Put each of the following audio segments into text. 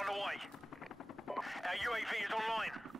on the. Our UAV is online.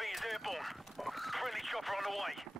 UAV is airborne. Friendly chopper on the way.